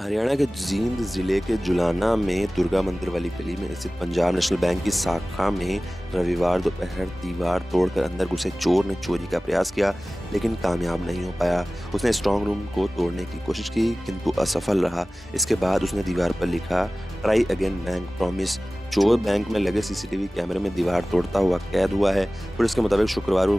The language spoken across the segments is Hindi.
हरियाणा के जींद ज़िले के जुलाना में दुर्गा मंदिर वाली गली में स्थित पंजाब नेशनल बैंक की शाखा में रविवार दोपहर दीवार तोड़कर अंदर घुसे चोर ने चोरी का प्रयास किया, लेकिन कामयाब नहीं हो पाया। उसने स्ट्रांग रूम को तोड़ने की कोशिश की, किंतु असफल रहा। इसके बाद उसने दीवार पर लिखा ट्राई अगेन बैंक प्रॉमिस चोर बैंक में लगे सीसीटीवी कैमरे में दीवार तोड़ता हुआ कैद हुआ है, पुलिस के मुताबिक शुक्रवार को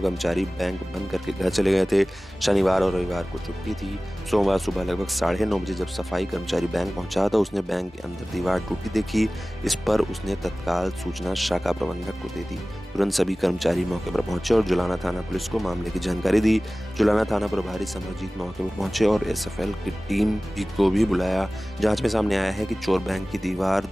कर्मचारी बैंक बंद करके घर चले गए थे। शनिवार और रविवार को छुट्टी थी। सोमवार सुबह लगभग साढ़े नौ बजे जब सफ़ाई कर्मचारी बैंक पहुँचा तो उसने बैंक के अंदर दीवार टूटी देखी। इस पर उसने तत्काल सूचना शाखा प्रबंधक को दे दी। तुरंत सभी कर्मचारी मौके पर पहुँचे और जुलाना थाना पुलिस को मामले की जानकारी दी। जुलाना थाना प्रभारी समरजीत मौके पर पहुँचे और एसएफएल की टीम को भी बुलाया। जाँच में सामने आया है कि चोर बैंक की दीवार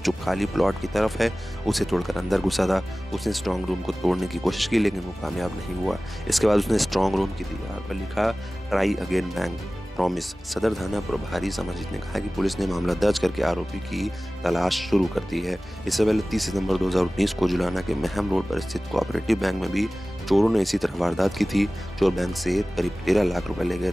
जो खाली प्लॉट की तरफ़ है उसे तोड़कर अंदर घुसा था। उसने स्ट्रॉन्ग रूम को तोड़ने की कोशिश की, लेकिन वो कामयाब नहीं हुआ। इसके बाद उसने स्ट्रॉन्ग रूम की दीवार पर लिखा ट्राई अगेन बैंक प्रॉमिस सदर थाना प्रभारी समरजीत ने कहा कि पुलिस ने मामला दर्ज करके आरोपी की तलाश शुरू कर दी है। इससे पहले तीस सितंबर 2019 को जुलाना के महम रोड पर स्थित कोऑपरेटिव बैंक में भी चोरों ने इसी तरह वारदात की थी। चोर बैंक से करीब तेरह लाख रुपए ले गए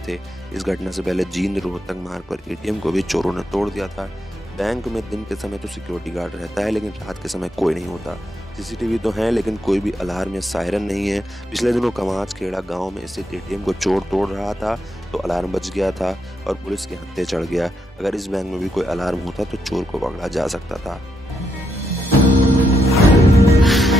थे। इस घटना से पहले जींद रोहतक मार्ग पर एटीएम को भी चोरों ने तोड़ दिया था। बैंक में दिन के समय तो सिक्योरिटी गार्ड रहता है, लेकिन रात के समय कोई नहीं होता। सीसीटीवी तो है, लेकिन कोई भी अलार्म या सायरन नहीं है। पिछले दिनों कमाज खेड़ा गाँव में स्थित एटीएम को चोर तोड़ रहा था तो अलार्म बज गया था और पुलिस के हत्थे चढ़ गया। अगर इस बैंक में भी कोई अलार्म होता तो चोर को पकड़ा जा सकता था।